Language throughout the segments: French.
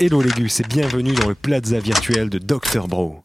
Hello les gus et bienvenue dans le plaza virtuel de Dr Bro.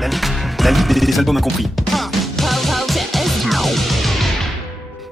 La, li- la liste des, des albums incompris.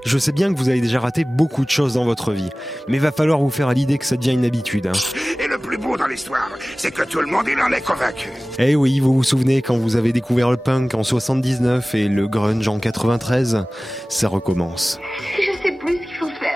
Je sais bien que vous avez déjà raté beaucoup de choses dans votre vie, mais va falloir vous faire à l'idée que ça devient une habitude. Hein. Et le plus beau dans l'histoire, c'est que tout le monde il en est convaincu. Eh oui, vous vous souvenez quand vous avez découvert le punk en 79 et le grunge en 93 Ça recommence.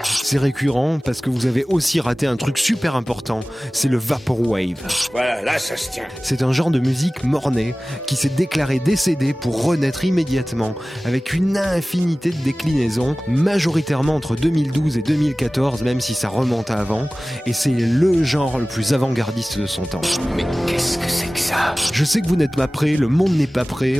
C'est récurrent parce que vous avez aussi raté un truc super important, c'est le Vaporwave. Voilà, là ça se tient. C'est un genre de musique mornée qui s'est déclaré décédé pour renaître immédiatement avec une infinité de déclinaisons, majoritairement entre 2012 et 2014, même si ça remonte à avant, et c'est le genre le plus avant-gardiste de son temps. Mais qu'est-ce que c'est que ça? Je sais que vous n'êtes pas prêts, le monde n'est pas prêt,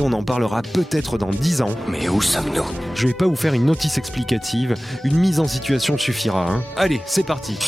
on en parlera peut-être dans 10 ans. Mais où sommes-nous? Je vais pas vous faire une notice explicative, une mise en situation suffira. Hein. Allez, c'est parti.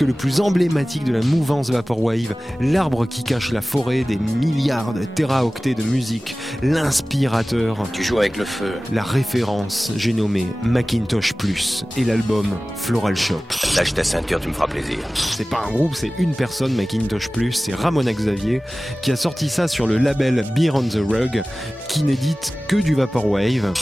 Le plus emblématique de la mouvance Vaporwave, l'arbre qui cache la forêt des milliards de téraoctets de musique, l'inspirateur, Tu joues avec le feu. la référence, j'ai nommé Macintosh Plus et l'album Floral Shop. Lâche ta ceinture, tu me feras plaisir. C'est pas un groupe, c'est une personne, Macintosh Plus, c'est Ramona Xavier, qui a sorti ça sur le label Beer on the Rug, qui n'édite que du Vaporwave.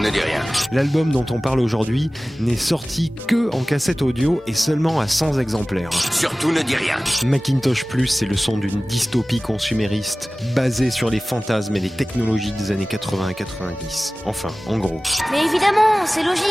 Ne dis rien. L'album dont on parle aujourd'hui n'est sorti que en cassette audio et seulement à 100 exemplaires. Surtout ne dis rien. Macintosh Plus, c'est le son d'une dystopie consumériste basée sur les fantasmes et les technologies des années 80 et 90. Enfin, en gros. Mais évidemment, c'est logique.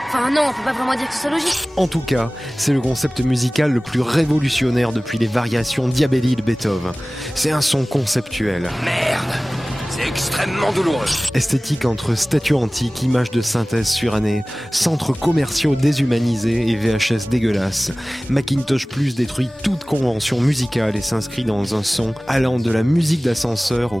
Enfin non, on peut pas vraiment dire que ce soit logique. En tout cas, c'est le concept musical le plus révolutionnaire depuis les variations Diabelli de Beethoven. C'est un son conceptuel, Merde C'est extrêmement douloureux. esthétique entre statues antiques, images de synthèse surannées, centres commerciaux déshumanisés et VHS dégueulasses. Macintosh Plus détruit toute convention musicale et s'inscrit dans un son allant de la musique d'ascenseur au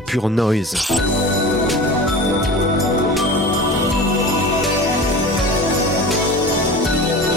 pur noise.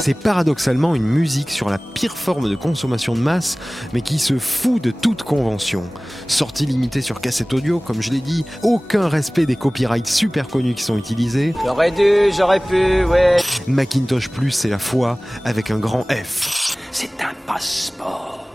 C'est paradoxalement une musique sur la pire forme de consommation de masse, mais qui se fout de toute convention. Sortie limitée sur cassette audio, comme je l'ai dit, aucun respect des copyrights super connus qui sont utilisés. J'aurais dû, j'aurais pu, ouais. Macintosh Plus, c'est la foi avec un grand F. C'est un passeport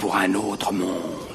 pour un autre monde.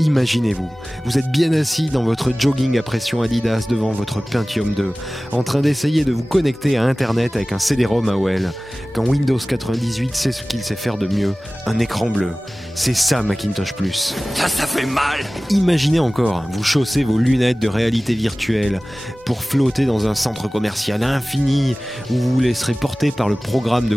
Imaginez-vous, vous êtes bien assis dans votre jogging à pression Adidas devant votre Pentium 2, en train d'essayer de vous connecter à Internet avec un CD-ROM AOL, quand Windows 98 sait ce qu'il sait faire de mieux, un écran bleu. C'est ça Macintosh Plus. Ça, ça fait mal. Imaginez encore, vous chaussez vos lunettes de réalité virtuelle pour flotter dans un centre commercial infini où vous vous laisserez porter par le programme de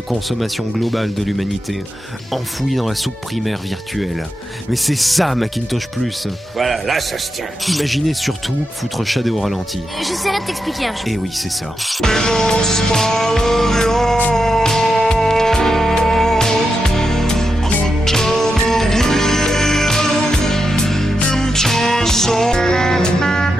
consommation globale de l'humanité, enfoui dans la soupe primaire virtuelle. Mais c'est ça Macintosh Plus. Voilà, là ça se tient. Imaginez surtout foutre Shadow au ralenti. J'essaierai de t'expliquer un jour. Et oui, c'est ça.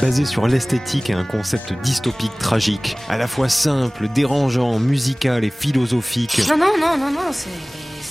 Basé sur l'esthétique et un concept dystopique tragique, à la fois simple, dérangeant, musical et philosophique, Non, non, non, non, non, c'est.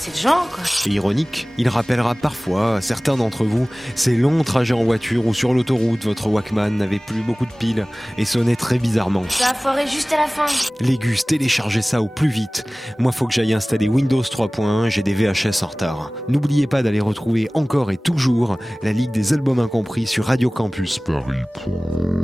C'est le genre, quoi. et ironique, il rappellera parfois à certains d'entre vous ces longs trajets en voiture où sur l'autoroute votre Walkman n'avait plus beaucoup de piles et sonnait très bizarrement. Ça a foiré juste à la fin. Les gus, téléchargez ça au plus vite. Moi, faut que j'aille installer Windows 3.1, j'ai des VHS en retard. N'oubliez pas d'aller retrouver encore et toujours la Ligue des albums incompris sur Radio Campus Paris.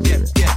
Yeah, yeah.